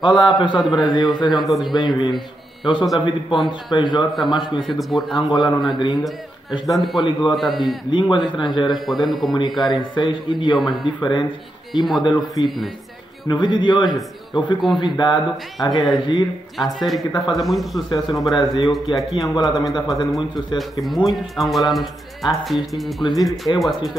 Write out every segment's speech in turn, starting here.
Olá pessoal do Brasil, sejam todos bem-vindos. Eu sou David Pontes PJ, mais conhecido por Angolano na Gringa, estudante poliglota de línguas estrangeiras, podendo comunicar em seis idiomas diferentes e modelo fitness. No vídeo de hoje, eu fui convidado a reagir à série que está fazendo muito sucesso no Brasil, que aqui em Angola também está fazendo muito sucesso, que muitos angolanos assistem, inclusive eu assisto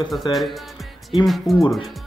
essa série, Impuros.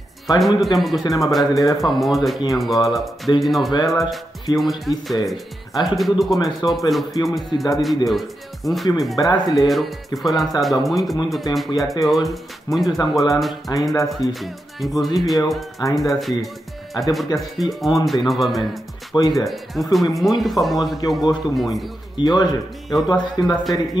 Faz muito tempo que o cinema brasileiro é famoso aqui em Angola, desde novelas, filmes e séries. Acho que tudo começou pelo filme Cidade de Deus, um filme brasileiro que foi lançado há muito, muito tempo e até hoje muitos angolanos ainda assistem. Inclusive eu ainda assisto, até porque assisti ontem novamente. Pois é, um filme muito famoso que eu gosto muito. E hoje eu estou assistindo a série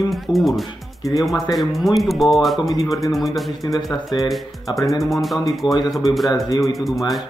Impuros, que é uma série muito boa, estou me divertindo muito assistindo esta série, aprendendo um montão de coisas sobre o Brasil e tudo mais.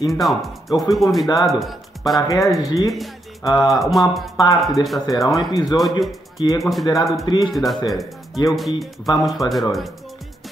Então, eu fui convidado para reagir a uma parte desta série, a um episódio que é considerado triste da série. E é o que vamos fazer hoje.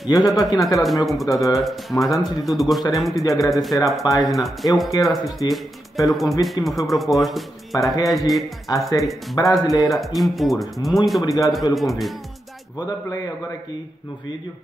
E eu já estou aqui na tela do meu computador, mas antes de tudo gostaria muito de agradecer à página Eu Quero Assistir pelo convite que me foi proposto para reagir à série brasileira Impuros. Muito obrigado pelo convite. Vou dar play agora aqui no vídeo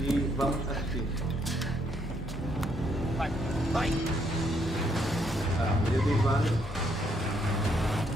e vamos assistir. Vai, vai! Ah, vídeo do Ivandro.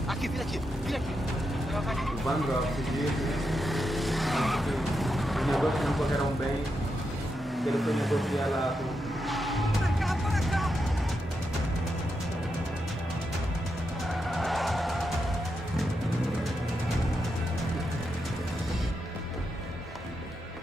Aqui, vira aqui, vira aqui. O Ivandro a fugir. Os negócios não correram bem. Ele foi negociar lá com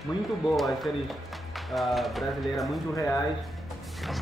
muito boa, as séries ah, brasileiras muito reais.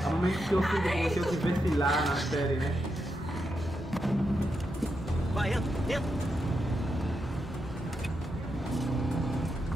Há momentos que eu sinto como se eu estivesse lá na série, né? Vai, entra, entra!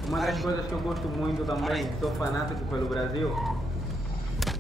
Uma das coisas que eu gosto muito também, sou fanático pelo Brasil,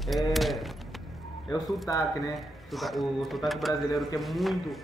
é, é o sotaque, né? O sotaque brasileiro que é muito,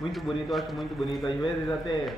muito bonito, eu acho muito bonito. Às vezes até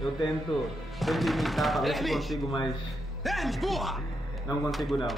eu tento, tento imitar para ver se consigo, mas Hermes, porra! não consigo não.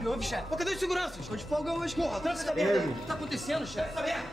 Me ouve, chefe. Pô, cadê os seguranças? Tô de folga hoje. Porra, tranca essa merda aí. O que tá acontecendo, chefe? Essa merda!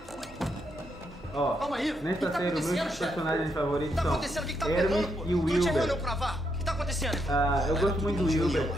Ó, Calma aí. nesta que tá série, meus acontecendo, chefe? personagens O favoritos que tá são acontecendo? O que que tá Hermes pegando, pô? e o Wilber. pra vá? O que tá acontecendo? Ah, eu gosto muito do Wilber.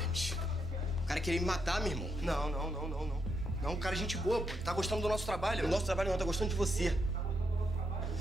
O cara queria me matar, meu irmão. Não, não, não, não, não. Não, cara, é gente boa, pô. Tá gostando do nosso trabalho? O nosso trabalho não tá gostando de você.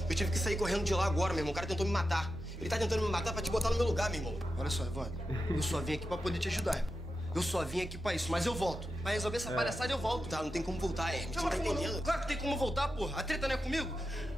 Eu tive que sair correndo de lá agora, meu irmão. O cara tentou me matar. Ele tá tentando me matar pra te botar no meu lugar, meu irmão. Olha só, Evandro. Eu só vim aqui pra poder te ajudar, irmão. Eu só vim aqui pra isso, mas eu volto. Pra resolver essa palhaçada, eu volto. Tá, não tem como voltar, Hermes. Você não tá entendendo? Claro que tem como voltar, porra. A treta não é comigo?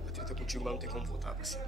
A treta é contigo, mas não tem como voltar, parceiro.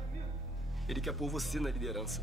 Ele quer pôr você na liderança.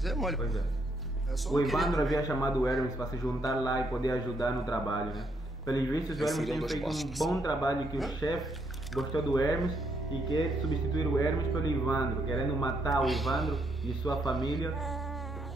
Zé mole, Pois é. É O não querer. Evandro havia chamado o Hermes para se juntar lá e poder ajudar no trabalho, né? Pelos vistos, o Hermes tem feito um bom trabalho que o chefe gostou do Hermes e quer substituir o Hermes pelo Evandro, querendo matar o Evandro e sua família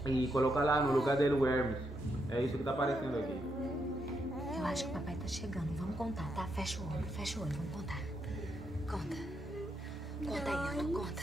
e colocar lá no lugar dele o Hermes. É isso que está aparecendo aqui. Eu acho que o papai tá chegando. Vamos contar, tá? Fecha o olho, fecha o olho, vamos contar. Conta. Conta aí, Hilton, conta.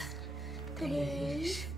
Três,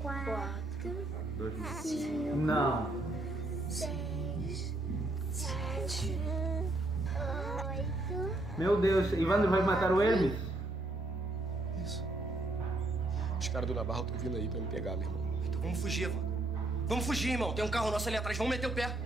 quatro, Dois cinco, Não. seis, sete, oito, Meu Deus, Evandro vai matar o Hermes? Os caras do Navarro estão vindo aí pra me pegar, meu irmão. Então vamos fugir, Evandro. Vamos fugir, irmão. Tem um carro nosso ali atrás. Vamos meter o pé.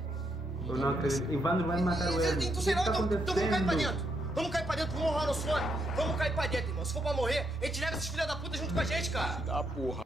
Eu não acredito. Evandro vai matar o Hermes. Então O sei lá, está então, então vamos cair pra dentro. Vamos cair pra dentro, vamos honrar nosso nome. Vamos cair pra dentro, irmão. Se for pra morrer, a gente leva esses filha da puta junto com a gente, cara. Dá, porra.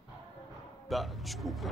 Dá, desculpa.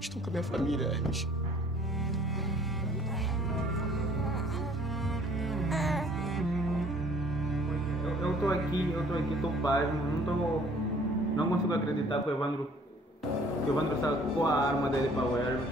Estão com a minha família, Hermes. Aqui, eu tô aqui, tô pasmo, não tô. Não consigo acreditar que o Evandro. Que o Evandro sacou a arma dele para o Hermes.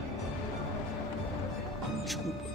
Desculpa.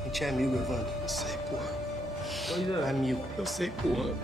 A gente é amigo, Evandro. Eu sei, porra. Pois é. Amigo. Eu sei, porra.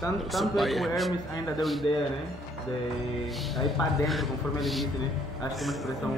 Tanto, tanto é que o Hermes. Ainda deu ideia, né? De aí para dentro, conforme ele disse, né? Acho que é uma expressão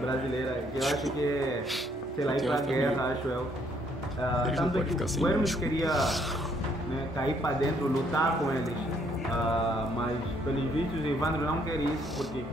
brasileira, que eu acho que é, sei lá, ir pra guerra, acho eu. Não tanto é que sem o Hermes queria né, cair para dentro, lutar com eles. Ah, mas pelos vistos o Evandro não quer isso, porque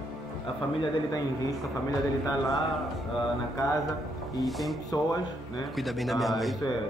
a família dele está em risco, a família dele está lá ah, na casa e tem pessoas, né? Cuida bem da minha mãe. Isso é,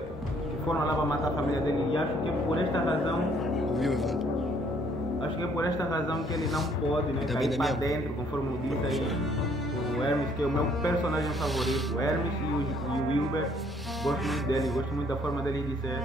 que foram lá para matar a família dele e acho que por esta razão Ouviu, Evandro? Acho que é por esta razão que ele não pode né, cair para dentro, conforme eu disse aí. O Hermes, que é o meu personagem favorito. O Hermes e o, e o Wilber, gosto muito dele, gosto muito da forma dele de ser.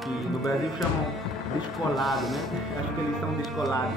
Que no Brasil chamam descolado, né? Acho que eles são descolados.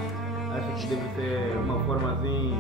Acho que deve ser uma forma assim,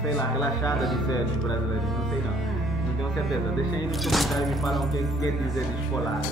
sei lá, relaxada de ser dos brasileiros. Não sei não. Não tenho certeza. Deixem aí nos comentários me falam o que quer dizer descolado.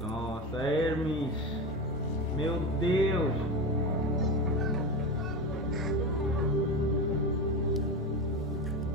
Nossa, Hermes! Meu Deus!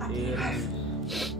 Hermes!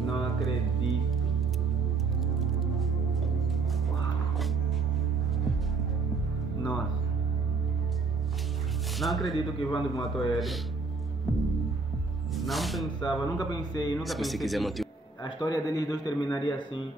Não acredito! Nossa! Não acredito que o Evandro matou ele. Não pensava, nunca pensei, nunca Se pensei. você quiser manter A história deles dois terminaria assim.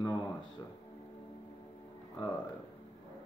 Nossa. Ah,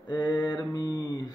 Hermes.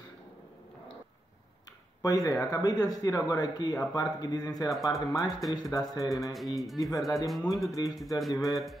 Pois é, acabei de assistir agora aqui a parte que dizem ser a parte mais triste da série, né? E de verdade é muito triste ter de ver.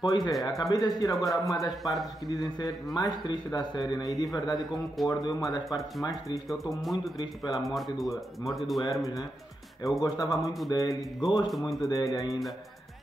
Pois é, acabei de assistir agora uma das partes que dizem ser mais triste da série, né? E de verdade concordo, é uma das partes mais tristes. Eu estou muito triste pela morte do, morte do Hermes, né? Eu gostava muito dele, gosto muito dele ainda.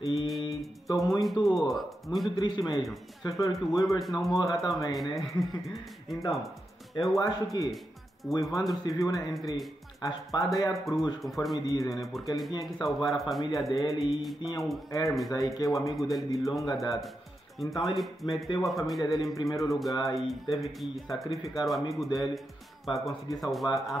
E estou muito, muito triste mesmo. Só espero que o Wilbert não morra também, né? então, eu acho que o Evandro se viu né, entre a espada e a cruz, conforme dizem, né? Porque ele tinha que salvar a família dele e tinha o Hermes aí, que é o amigo dele de longa data. Então ele meteu a família dele em primeiro lugar e teve que sacrificar o amigo dele para conseguir salvar a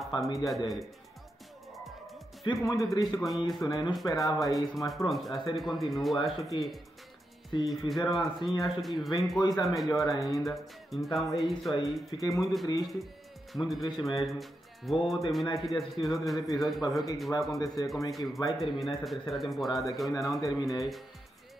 família dele. Fico muito triste com isso, né? Não esperava isso, mas pronto, a série continua. Acho que se fizeram assim, acho que vem coisa melhor ainda. Então é isso aí. Fiquei muito triste, muito triste mesmo. Vou terminar aqui de assistir os outros episódios para ver o que, que vai acontecer, como é que vai terminar essa terceira temporada que eu ainda não terminei.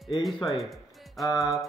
É isso aí. Ah,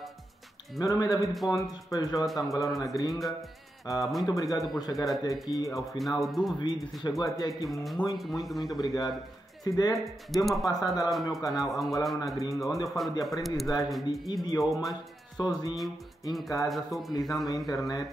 meu nome é David Pontes, PJ angolano na gringa. Ah, muito obrigado por chegar até aqui ao final do vídeo. Se chegou até aqui, muito, muito, muito obrigado. Se der, dê uma passada lá no meu canal Angolano na Gringa, onde eu falo de aprendizagem de idiomas sozinho, em casa, só utilizando a internet.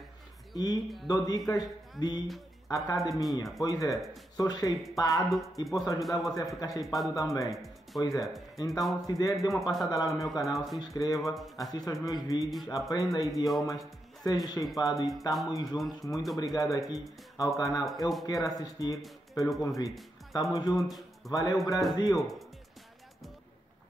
E dou dicas de academia. Pois é, sou shapeado e posso ajudar você a ficar shapeado também. Pois é, então se der, dê uma passada lá no meu canal, se inscreva, assista os meus vídeos, aprenda idiomas, seja shapeado e tamo juntos. Muito obrigado aqui ao canal Eu Quero Assistir pelo convite. Tamo juntos, valeu Brasil!